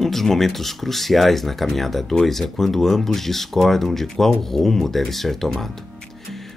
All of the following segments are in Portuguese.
Um dos momentos cruciais na caminhada 2 é quando ambos discordam de qual rumo deve ser tomado.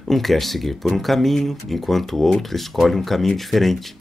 Um quer seguir por um caminho, enquanto o outro escolhe um caminho diferente.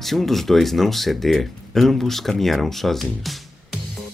Se um dos dois não ceder, ambos caminharão sozinhos.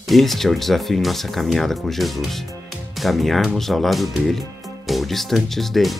Este é o desafio em nossa caminhada com Jesus: caminharmos ao lado dele ou distantes dele.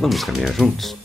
Vamos caminhar juntos?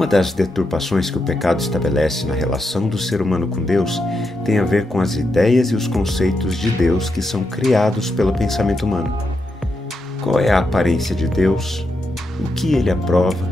Uma das deturpações que o pecado estabelece na relação do ser humano com Deus tem a ver com as ideias e os conceitos de Deus que são criados pelo pensamento humano. Qual é a aparência de Deus? O que ele aprova?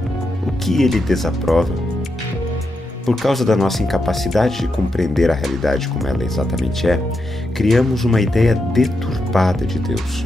O que ele desaprova? Por causa da nossa incapacidade de compreender a realidade como ela exatamente é, criamos uma ideia deturpada de Deus.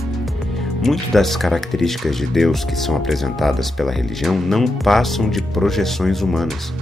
Muitas das características de Deus que são apresentadas pela religião não passam de projeções humanas.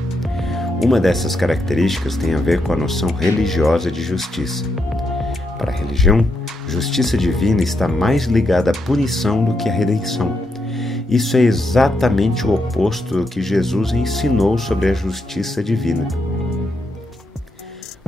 Uma dessas características tem a ver com a noção religiosa de justiça. Para a religião, justiça divina está mais ligada à punição do que à redenção. Isso é exatamente o oposto do que Jesus ensinou sobre a justiça divina.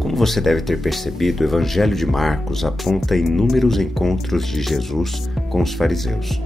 Como você deve ter percebido, o Evangelho de Marcos aponta inúmeros encontros de Jesus com os fariseus.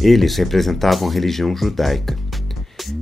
Eles representavam a religião judaica.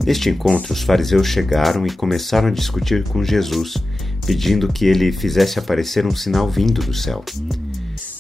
Neste encontro, os fariseus chegaram e começaram a discutir com Jesus, pedindo que ele fizesse aparecer um sinal vindo do céu.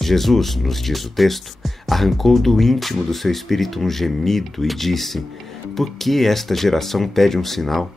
Jesus, nos diz o texto, arrancou do íntimo do seu espírito um gemido e disse: Por que esta geração pede um sinal?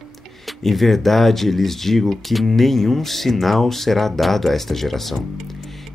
Em verdade lhes digo que nenhum sinal será dado a esta geração.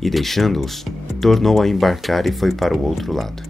E deixando-os, tornou a embarcar e foi para o outro lado.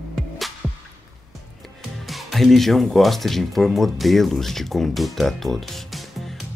A religião gosta de impor modelos de conduta a todos,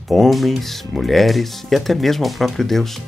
homens, mulheres e até mesmo ao próprio Deus.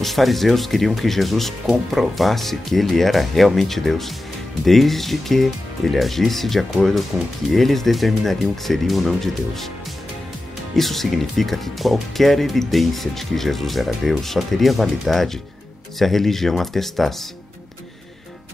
Os fariseus queriam que Jesus comprovasse que ele era realmente Deus, desde que ele agisse de acordo com o que eles determinariam que seria ou não de Deus. Isso significa que qualquer evidência de que Jesus era Deus só teria validade se a religião atestasse.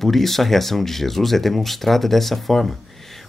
Por isso a reação de Jesus é demonstrada dessa forma: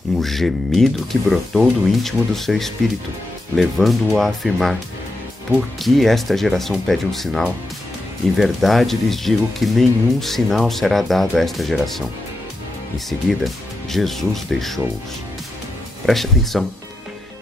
um gemido que brotou do íntimo do seu espírito, levando-o a afirmar: Por que esta geração pede um sinal? Em verdade lhes digo que nenhum sinal será dado a esta geração. Em seguida, Jesus deixou-os. Preste atenção.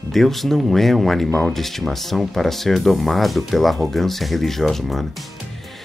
Deus não é um animal de estimação para ser domado pela arrogância religiosa humana.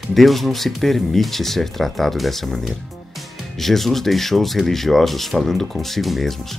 Deus não se permite ser tratado dessa maneira. Jesus deixou os religiosos falando consigo mesmos.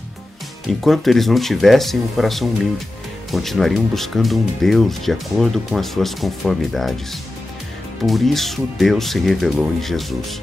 Enquanto eles não tivessem um coração humilde, continuariam buscando um Deus de acordo com as suas conformidades. Por isso Deus se revelou em Jesus,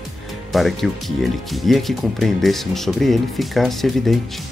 para que o que ele queria que compreendêssemos sobre ele ficasse evidente.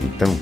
Então,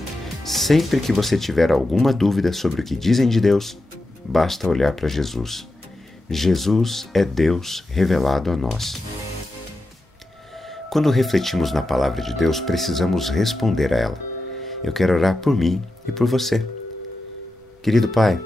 Sempre que você tiver alguma dúvida sobre o que dizem de Deus, basta olhar para Jesus. Jesus é Deus revelado a nós. Quando refletimos na palavra de Deus, precisamos responder a ela. Eu quero orar por mim e por você. Querido Pai,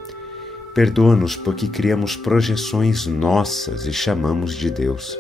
perdoa-nos porque criamos projeções nossas e chamamos de Deus.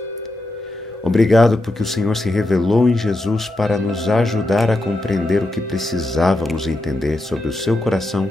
Obrigado porque o Senhor se revelou em Jesus para nos ajudar a compreender o que precisávamos entender sobre o seu coração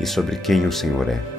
e sobre quem o Senhor é.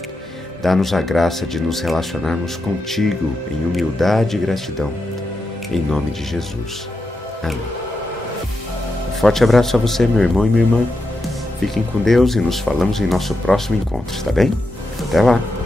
Dá-nos a graça de nos relacionarmos contigo em humildade e gratidão. Em nome de Jesus. Amém. Um forte abraço a você, meu irmão e minha irmã. Fiquem com Deus e nos falamos em nosso próximo encontro, está bem? Até lá!